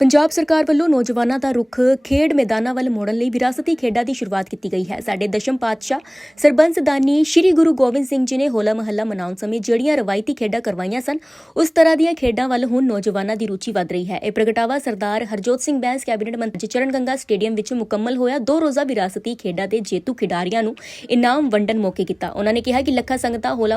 ਪੰਜਾਬ ਸਰਕਾਰ ਵੱਲੋਂ ਨੌਜਵਾਨਾਂ ਦਾ ਰੁਖ ਖੇਡ ਮੈਦਾਨਾਂ ਵੱਲ ਮੋੜਨ ਲਈ ਵਿਰਾਸਤੀ ਖੇਡਾਂ ਦੀ ਸ਼ੁਰੂਆਤ ਕੀਤੀ ਗਈ ਹੈ। ਸਾਡੇ ਦਸ਼ਮ ਪਾਤਸ਼ਾਹ ਸਰਬੰਸ ਦਾਨੀ ਸ੍ਰੀ ਗੁਰੂ ਗੋਬਿੰਦ ਸਿੰਘ ਜੀ ਨੇ ਹੋਲਾ ਮਹੱਲਾ ਮਨਾਉਣ ਸਮੇਂ ਜਿਹੜੀਆਂ ਰਵਾਇਤੀ ਖੇਡਾਂ ਕਰਵਾਈਆਂ ਸਨ, ਉਸ ਤਰ੍ਹਾਂ ਦੀਆਂ ਖੇਡਾਂ ਵੱਲ ਹੁਣ ਨੌਜਵਾਨਾਂ ਦੀ ਰੁਚੀ ਵਧ ਰਹੀ ਹੈ। ਇਹ ਪ੍ਰਗਟਾਵਾ ਸਰਦਾਰ ਹਰਜੋਤ ਸਿੰਘ ਬੈਂਸ ਕੈਬਨਿਟ ਮੰਤਰੀ ਚਰਨ ਗੰਗਾ ਸਟੇਡੀਅਮ ਵਿੱਚ ਮੁਕੰਮਲ ਹੋਇਆ। ਦੋ ਰੋਜ਼ਾ ਵਿਰਾਸਤੀ ਖੇਡਾਂ ਦੇ ਜੇਤੂ ਖਿਡਾਰੀਆਂ ਨੂੰ ਇਨਾਮ ਵੰਡਣ ਮੌਕੇ ਕੀਤਾ। ਉਹਨਾਂ ਨੇ ਕਿਹਾ ਕਿ ਲੱਖਾਂ ਸੰਗਤਾਂ ਹੋਲਾ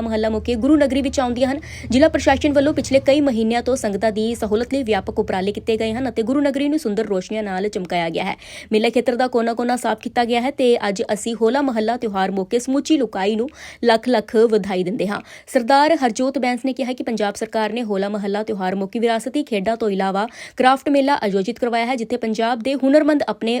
ਮਹੱਲਾ ਮੌਕੇ ਗੁਰੂ ਨਗਰੀ ਵਿੱਚ ਆਉਂਦੀਆਂ ਹਨ। ਜ਼ਿਲ੍ਹਾ ਪ੍ਰਸ਼ਾਸਨ ਵੱਲੋਂ ਪਿਛਲੇ ਕਈ ਮਹੀਨਿਆਂ ਤੋਂ ਸੰਗਤਾਂ ਦੀ ਸਹੂਲਤ ਲਈ ਵਿਆਪਕ ਉਪਰਾਲੇ ਕੀਤੇ ਗਏ ਹਨ ਅਤੇ ਗੁਰੂ ਨਗਰੀ ਨੂੰ ਸੁੰਦਰ ਰੋਸ਼ਨੀਆਂ ਨਾਲ ਚਮਕਾਇਆ ਗਿਆ ਹੈ। ਮੇਲਾ ਖੇਤਰ ਦਾ ਕੋਨਾ-ਕੋਨਾ ਸਾਫ਼ ਕੀਤਾ ਗਿਆ ਹੈ ਤੇ ਅੱਜ ਅਸੀਂ ਹੋਲਾ ਮਹੱਲਾ ਤਿਉਹਾਰ ਮੌਕੇ ਸਮੁੱਚੀ ਲੁਕਾਈ ਨੂੰ ਲੱਖ ਲੱਖ ਵਧਾਈ ਦਿੰਦੇ ਹਾਂ। ਸਰਦਾਰ ਹਰਜੋਤ ਬੈਂਸ ਨੇ ਕਿਹਾ ਕਿ ਪੰਜਾਬ ਸਰਕਾਰ ਨੇ ਹੋਲਾ ਮਹੱਲਾ ਤਿਉਹਾਰ ਮੌਕੇ ਵਿਰਾਸਤੀ ਖੇਡਾਂ ਤੋਂ ਇਲਾਵਾ ਕ੍ਰਾਫਟ ਮੇਲਾ ਆਯੋਜਿਤ ਕਰਵਾਇਆ ਹੈ, ਜਿੱਥੇ ਪੰਜਾਬ ਦੇ ਹੁਨਰਮੰਦ ਆਪਣੇ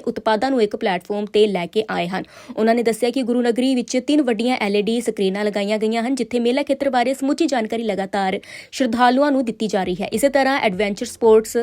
ਉਤਪਾਦਾਂ ਨੂੰ ਇੱਕ ਪਲੇਟਫਾਰਮ ਤੇ ਲੈ ਕੇ ਆਏ ਹਨ। ਉਹਨਾਂ ਨੇ ਦੱਸਿਆ ਕਿ ਗੁਰੂ ਨਗਰੀ ਵਿੱਚ ਤਿੰਨ ਵੱਡੀਆਂ LED ਸਕਰੀਨਾਂ ਲਗਾਈਆਂ ਗਈਆਂ ਹਨ, ਜਿੱਥੇ ਮੇਲਾ ਖੇਤਰ ਬਾਰੇ ਸਮੁੱਚੀ ਜਾਣਕਾਰੀ ਲਗਾਤਾਰ ਸ਼ਰਧਾਲੂਆਂ ਨੂੰ ਦਿੱਤੀ ਜਾ ਰਹੀ ਹੈ। ਇਸੇ ਤਰ੍ਹਾਂ adventure sports,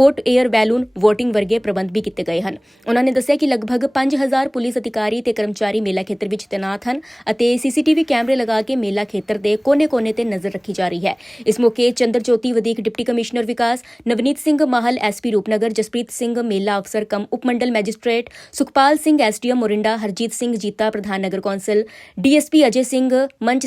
hot air balloon VOTING ਵਰਗੇ ਪ੍ਰਬੰਧ ਵੀ ਕੀਤੇ ਗਏ ਹਨ। ਉਹਨਾਂ ਨੇ ਦੱਸਿਆ ਕਿ ਲਗਭਗ 5000 ਪੁਲਿਸ ਅਧਿਕਾਰੀ ਤੇ ਕਰਮਚਾਰੀ ਮੇਲਾ ਖੇਤਰ ਵਿੱਚ ਤੈਨਾਤ ਹਨ ਅਤੇ ਸੀਸੀਟੀਵੀ ਕੈਮਰੇ ਲਗਾ ਕੇ ਮੇਲਾ ਖੇਤਰ ਦੇ ਕੋਨੇ-ਕੋਨੇ ਤੇ ਨਜ਼ਰ ਰੱਖੀ ਜਾ ਰਹੀ ਹੈ। ਇਸ ਮੌਕੇ ਚੰਦਰ ਜੋਤੀ ਵਧੀਕ ਡਿਪਟੀ ਕਮਿਸ਼ਨਰ ਵਿਕਾਸ, ਨਵਨੀਤ ਸਿੰਘ ਮਾਹਲ ਐਸਪੀ ਰੂਪਨਗਰ, ਜਸਪ੍ਰੀਤ ਸਿੰਘ ਮੇਲਾ ਅਫਸਰ ਕਮ ਉਪ ਮੰਡਲ ਮੈਜਿਸਟ੍ਰੇਟ, ਸੁਖਪਾਲ ਸਿੰਘ ਐਸਡੀਐਮ ਮੋਰਿੰਡਾ, ਹਰਜੀਤ ਸਿੰਘ ਜੀਤਾ, ਪ੍ਰਧਾਨ ਨਗਰ ਕੌਂਸਲ ਡੀਐਸਪੀ ਅਜੇ ਸਿੰਘ, ਮੰਚ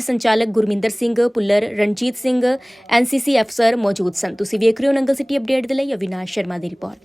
ਸੰਚਾਲਕ ਗੁਰਮਿੰਦਰ ਸਿੰਘ, ਪੁੱਲਰ ਰਣਜੀਤ ਸਿੰਘ ਐਨਸੀਸੀ ਅਫਸਰ ਮੌਜੂਦ ਸਨ। ਤੁਸੀਂ ਵੇਖ ਰਹੇ ਹੋ ਨੰਗਲ ਸਿਟੀ ਅਪਡੇਟ ਦੇ ਲਈ ਅਵਿਨਾਸ਼ ਸ਼ਰਮਾ ਦੀ ਰਿਪੋਰਟ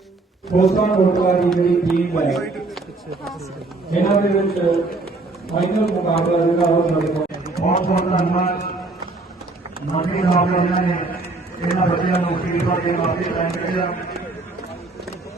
ਫੋਸਾ ਮੋਟਵਾ ਦੀ ਜਿਹੜੀ ਟੀਮ ਹੈ ਇਹਨਾਂ ਦੇ ਵਿੱਚ ਫਾਈਨਲ ਮੁਕਾਬਲਾ ਜਿਹੜਾ ਉਹ ਸਾਡੇ ਕੋਲ ਬਹੁਤ ਬਹੁਤ ਧੰਨਵਾਦ ਮੰਤਰੀ ਸਾਹਿਬ ਉਹਨਾਂ ਨੇ ਇਹਨਾਂ ਬੱਚਿਆਂ ਨੂੰ ਫੀਡਬੈਕ ਦੇ ਵਾਸਤੇ ਟਾਈਮ ਕੱਢਿਆ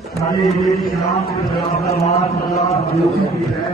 ਸਾਡੇ ਜ਼ਿਲ੍ਹੇ ਦੀ ਸ਼ਾਮ ਤੇ ਪੰਜਾਬ ਦਾ ਮਾਨ ਸਰਦਾਰ ਹਰਜੋਤ ਸਿੰਘ ਜੀ ਹੈ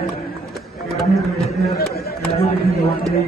ਕੈਬਨਿਟ ਮਿਨਿਸਟਰ ਐਜੂਕੇਸ਼ਨ ਮੰਤਰੀ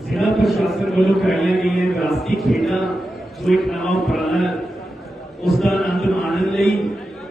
ਜ਼ਿਲ੍ਹਾ ਪ੍ਰਸ਼ਾਸਨ ਵੱਲੋਂ ਕਰਾਈਆਂ ਗਈਆਂ ਵਿਰਾਸਤੀ ਖੇਡਾਂ ਜੋ ਇੱਕ ਨਵਾਂ ਉਪਰਾਲਾ ਹੈ, ਉਸ ਦਾ ਆਨੰਦ ਮਾਣਨ ਲਈ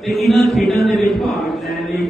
ਤੇ ਇਹਨਾਂ ਖੇਡਾਂ ਦੇ ਵਿੱਚ ਭਾਗ ਲੈਣ ਲਈ।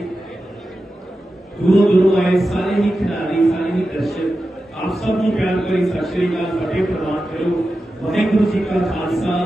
ਦੂਰੋਂ ਦੂਰੋਂ ਆਏ ਸਾਰੇ ਹੀ ਖਿਡਾਰੀ, ਸਾਰੇ ਹੀ ਦਰਸ਼ਕ, ਆਪ ਸਭ ਨੂੰ ਪਿਆਰ ਭਰੀ ਸਤਿ ਸ਼੍ਰੀ ਅਕਾਲ ਫਤਿਹ ਪ੍ਰਦਾਨ ਕਰੋ। ਵਾਹਿਗੁਰੂ ਜੀ ਕਾ ਖਾਲਸਾ,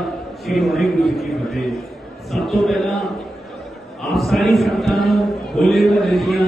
ਸ੍ਰੀ ਵਾਹਿਗੁਰੂ ਜੀ ਕੀ ਫਤਿਹ। ਸਭ ਤੋਂ ਪਹਿਲਾਂ ਆਪ ਸਾਰੀ ਸੰਗਤਾਂ ਨੂੰ ਹੋਲੇ ਮਹੱਲੇ ਦੀਆਂ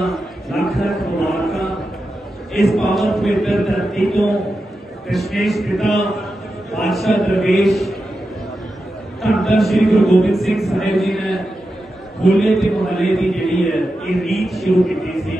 ਲੱਖ ਲੱਖ ਮੁਬਾਰਕਾਂ। ਇਸ ਪਾਵਨ ਪਵਿੱਤਰ ਧਰਤੀ ਤੋਂ ਕ੍ਰਿਸ਼ਮੇਸ਼ ਪਿਤਾ, ਬਾਦਸ਼ਾਹ ਦਰਵੇਸ਼ ਧੰਨ ਧੰਨ ਸ੍ਰੀ ਗੁਰੂ ਗੋਬਿੰਦ ਸਿੰਘ ਸਾਹਿਬ ਜੀ ਨੇ ਹੋਲੇ ਤੇ ਮਹੱਲੇ ਦੀ ਜਿਹੜੀ ਹੈ ਇਹ ਰੀਤ ਸ਼ੁਰੂ ਕੀਤੀ ਸੀ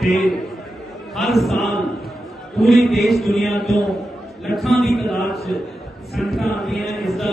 ਤੇ ਹਰ ਸਾਲ ਪੂਰੀ ਦੇਸ਼ ਦੁਨੀਆ ਤੋਂ ਲੱਖਾਂ ਦੀ ਤਾਦਾਦ 'ਚ ਸੰਗਤਾਂ ਆਉਂਦੀਆਂ ਇਸ ਦਾ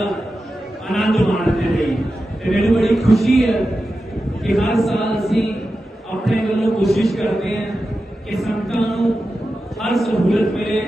ਆਨੰਦ ਮਾਣਨ ਦੇ ਲਈ ਤੇ ਮੈਨੂੰ ਬੜੀ ਖੁਸ਼ੀ ਹੈ ਕਿ ਹਰ ਸਾਲ ਅਸੀਂ ਆਪਣੇ ਵੱਲੋਂ ਕੋਸ਼ਿਸ਼ ਕਰਦੇ ਹਾਂ ਕਿ ਸੰਗਤਾਂ ਨੂੰ ਹਰ ਸਹੂਲਤ ਮਿਲੇ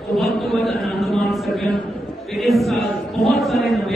ਉਹ ਵੱਧ ਤੋਂ ਵੱਧ ਆਨੰਦ ਮਾਣ ਸਕਣ ਤੇ ਇਸ ਸਾਲ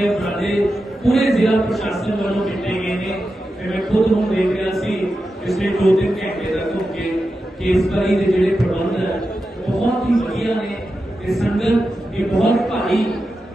ਬਹੁਤ ਉਪਰਾਲੇ ਪੂਰੇ ਜ਼ਿਲ੍ਹਾ ਪ੍ਰਸ਼ਾਸਨ ਵੱਲੋਂ ਕੀਤੇ ਗਏ ਨੇ, ਤੇ ਮੈਂ ਖੁਦ ਹੁਣ ਦੇਖ ਰਿਹਾ ਸੀ ਪਿਛਲੇ ਦੋ ਤਿੰਨ ਘੰਟੇ ਤੱਕ ਹੋ ਕੇ ਕਿ ਦੇ ਜਿਹੜੇ ਪ੍ਰਬੰਧ ਹੈ ਬਹੁਤ ਹੀ ਵਧੀਆ ਨੇ, ਤੇ ਸੰਗਤ ਇਹ ਬਹੁਤ ਭਾਰੀ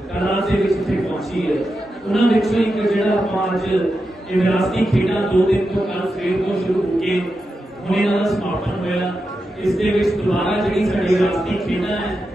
ਤਾਦਾਦ ਦੇ ਵਿੱਚ ਇੱਥੇ ਪਹੁੰਚੀ ਹੈ। ਉਹਨਾਂ ਵਿੱਚੋਂ ਇੱਕ ਜਿਹੜਾ ਆਪਾਂ ਅੱਜ ਇਹ ਵਿਰਾਸਤੀ ਖੇਡਾਂ ਦੋ ਦਿਨ ਤੋਂ ਕੱਲ ਸਵੇਰ ਤੋਂ ਸ਼ੁਰੂ ਹੋ ਕੇ ਹੁਣ ਇਹਨਾਂ ਦਾ ਸਮਾਪਨ ਹੋਇਆ। ਇਸ ਦੇ ਵਿੱਚ ਦੁਬਾਰਾ ਜਿਹੜੀ ਸਾਡੀ ਵਿਰਾਸਤੀ ਖੇਡਾਂ ਹੈ,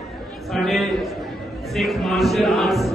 ਸਾਡੇ ਸਿੱਖ ਮਾਰਸ਼ਲ ਆਰਟਸ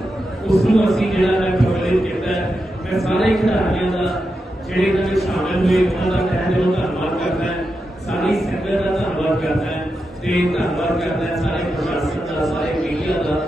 ਉਸ ਨੂੰ ਅਸੀਂ ਜਿਹੜਾ ਹੈ ਪ੍ਰਵਲਿਤ ਕੀਤਾ ਹੈ, ਮੈਂ ਸਾਰੇ ਖਿਡਾਰੀਆਂ ਦਾ, ਜਿਹੜੇ ਇਹਨਾਂ ਵਿੱਚ ਸ਼ਾਮਲ ਹੋਏ ਉਹਨਾਂ ਦਾ ਤਹਿ ਦਿਲੋਂ ਧੰਨਵਾਦ ਕਰਦਾ ਹਾਂ, ਸਾਰੀ ਸੰਗਤ ਦਾ ਧੰਨਵਾਦ ਕਰਦਾ ਹਾਂ, ਤੇ ਧੰਨਵਾਦ ਕਰਦਾ ਹਾਂ ਸਾਰੇ ਪ੍ਰਸ਼ਾਸਨ ਦਾ, ਸਾਰੇ ਮੀਡੀਆ ਦਾ।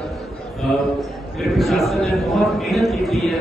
ਅਹ ਪ੍ਰਸ਼ਾਸਨ ਨੇ ਬਹੁਤ ਮਿਹਨਤ ਕੀਤੀ ਹੈ।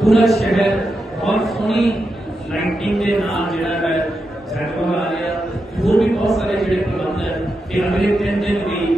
ਪੂਰਾ ਸ਼ਹਿਰ ਬਹੁਤ ਸੋਹਣੀ ਲਾਈਟਿੰਗ ਦੇ ਨਾਲ ਜਿਹੜਾ ਹੈ ਜਗਮਗਾ ਆ ਰਿਹਾ ਹੋਰ ਵੀ ਬਹੁਤ ਸਾਰੇ ਜਿਹੜੇ ਪ੍ਰਬੰਧ ਹੈ ਕਿ ਅਗਲੇ ਤਿੰਨ ਦਿਨ ਵੀ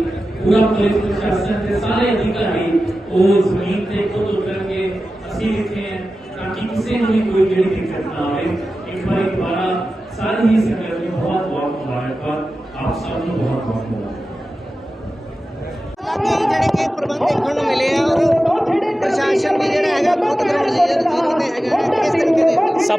ਪੂਰਾ ਪੁਲਿਸ ਪ੍ਰਸ਼ਾਸਨ ਤੇ ਸਾਰੇ ਅਧਿਕਾਰੀ ਉਹ ਜ਼ਮੀਨ ਤੇ ਖੁਦ ਉਤਰਨਗੇ ਅਸੀਂ ਇੱਥੇ ਹਾਂ ਤਾਂ ਕਿ ਕਿਸੇ ਨੂੰ ਵੀ ਕੋਈ ਜਿਹੜੀ ਦਿੱਕਤ ਨਾ ਆਵੇ ਇੱਕ ਵਾਰੀ ਦੁਬਾਰਾ ਸਾਰੀ ਹੀ ਸੰਗਤ ਨੂੰ ਬਹੁਤ ਬਹੁਤ ਮੁਬਾਰਕਬਾਦ ਆਪ ਸਭ ਨੂੰ ਬਹੁਤ ਬਹੁਤ ਮੁਬਾਰਕ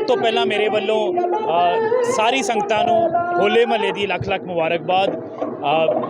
ਸਭ ਤੋਂ ਪਹਿਲਾਂ ਮੇਰੇ ਵੱਲੋਂ ਸਾਰੀ ਸੰਗਤਾਂ ਨੂੰ ਹੋਲੇ ਮਹੱਲੇ ਦੀ ਲੱਖ ਲੱਖ ਮੁਬਾਰਕਬਾਦ।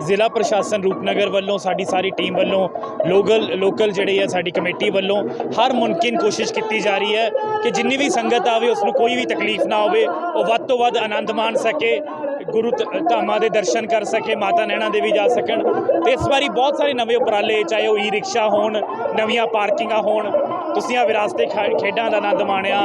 ਜ਼ਿਲ੍ਹਾ ਪ੍ਰਸ਼ਾਸਨ ਰੂਪਨਗਰ ਵੱਲੋਂ, ਸਾਡੀ ਸਾਰੀ ਟੀਮ ਵੱਲੋਂ, ਲੋਕਲ ਲੋਕਲ ਜਿਹੜੇ ਆ ਸਾਡੀ ਕਮੇਟੀ ਵੱਲੋਂ ਹਰ ਮੁਮਕਿਨ ਕੋਸ਼ਿਸ਼ ਕੀਤੀ ਜਾ ਰਹੀ ਹੈ ਕਿ ਜਿੰਨੀ ਵੀ ਸੰਗਤ ਆਵੇ ਉਸ ਨੂੰ ਕੋਈ ਵੀ ਤਕਲੀਫ ਨਾ ਹੋਵੇ, ਉਹ ਵੱਧ ਤੋਂ ਵੱਧ ਆਨੰਦ ਮਾਣ ਸਕੇ। ਗੁਰੂ ਧਾਮਾਂ ਦੇ ਦਰਸ਼ਨ ਕਰ ਸਕੇ, ਮਾਤਾ ਨੈਣਾ ਦੇਵੀ ਜਾ ਸਕਣ। ਤੇ ਇਸ ਵਾਰੀ ਬਹੁਤ ਸਾਰੇ ਨਵੇਂ ਉਪਰਾਲੇ, ਚਾਹੇ ਉਹ ਈ ਰਿਕਸ਼ਾ ਹੋਣ, ਨਵੀਆਂ ਪਾਰਕਿੰਗਾਂ ਹੋਣ, ਤੁਸੀਂ ਆ ਵਿਰਾਸਤੇ ਖੇਡਾਂ ਦਾ ਆਨੰਦ ਮਾਣਿਆ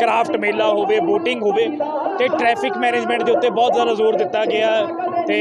ਕਰਾਫਟ ਮੇਲਾ ਹੋਵੇ, ਬੋਟਿੰਗ ਹੋਵੇ, ਤੇ ਟ੍ਰੈਫਿਕ ਮੈਨੇਜਮੈਂਟ ਦੇ ਉੱਤੇ ਬਹੁਤ ਜ਼ਿਆਦਾ ਜ਼ੋਰ ਦਿੱਤਾ ਗਿਆ। ਤੇ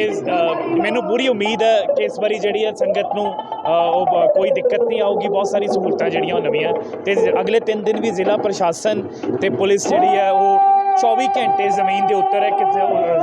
ਮੈਨੂੰ ਪੂਰੀ ਉਮੀਦ ਹੈ ਕਿ ਇਸ ਵਾਰੀ ਜਿਹੜੀ ਹੈ ਸੰਗਤ ਨੂੰ ਉਹ ਕੋਈ ਦਿੱਕਤ ਨਹੀਂ ਆਊਗੀ, ਬਹੁਤ ਸਾਰੀ ਸਹੂਲਤਾਂ ਜਿਹੜੀਆਂ ਉਹ ਨਵੀਆਂ ਤੇ ਅਗਲੇ 3 ਦਿਨ ਵੀ ਜ਼ਿਲ੍ਹਾ ਪ੍ਰਸ਼ਾਸਨ ਤੇ ਪੁਲਿਸ ਜਿਹੜੀ ਹੈ ਉਹ 24 ਘੰਟੇ ਜ਼ਮੀਨ ਦੇ ਉੱਤਰ ਹੈ, ਕਿ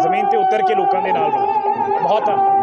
ਜ਼ਮੀਨ ਤੇ ਉੱਤਰ ਕੇ ਲੋਕਾਂ ਦੇ ਨਾਲ ਬਹੁਤ